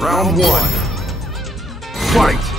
Round one. Fight!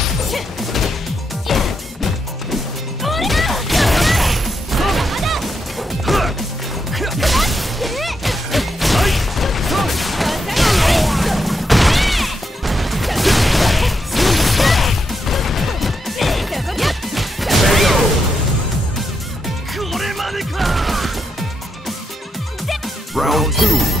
Round two.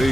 KO!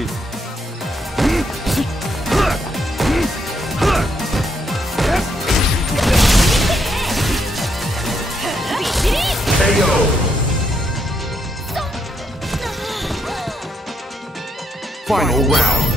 Final round.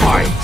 Fight!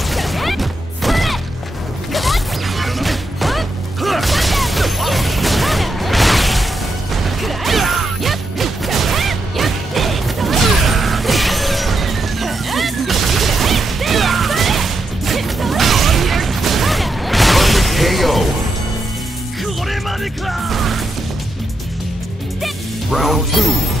Round two.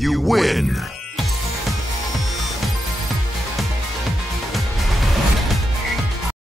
You win!